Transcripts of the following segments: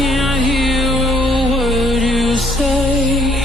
can't hear a word you say?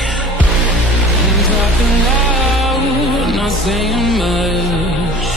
I'm talking loud, not saying much.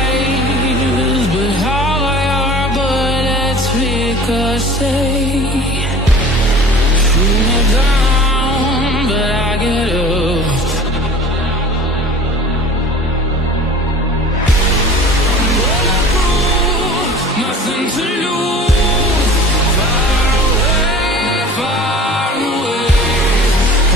Criticize, but how bullets ricochet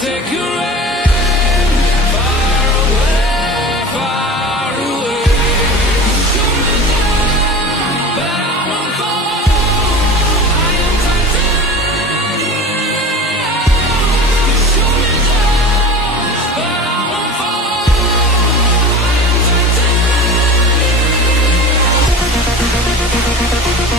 take your ride.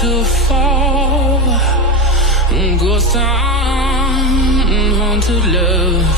to fall Ghost town, haunted love.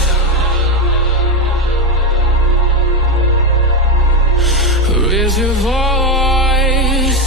Raise your voice.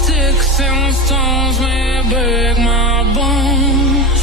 Sticks and stones may break my bones.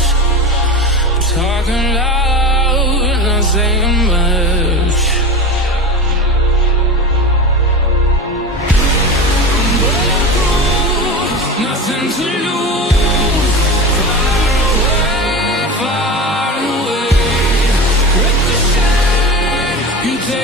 Talking loud and I say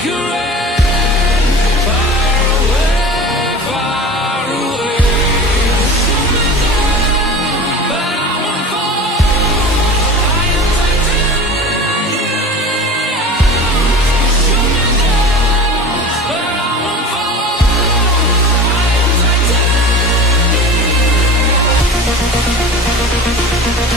could